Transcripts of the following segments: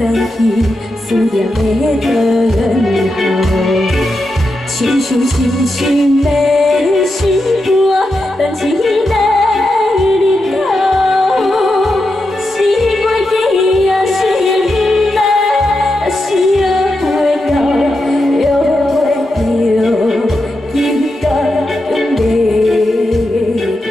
等你思念的等候，亲像深深的心肝，等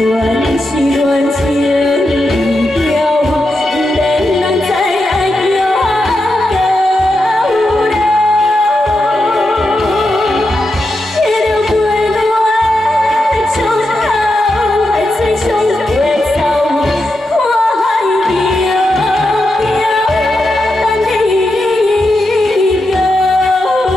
what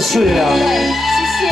谢谢，十四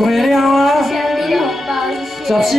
岁了啊，谢谢你的红包，谢。谢。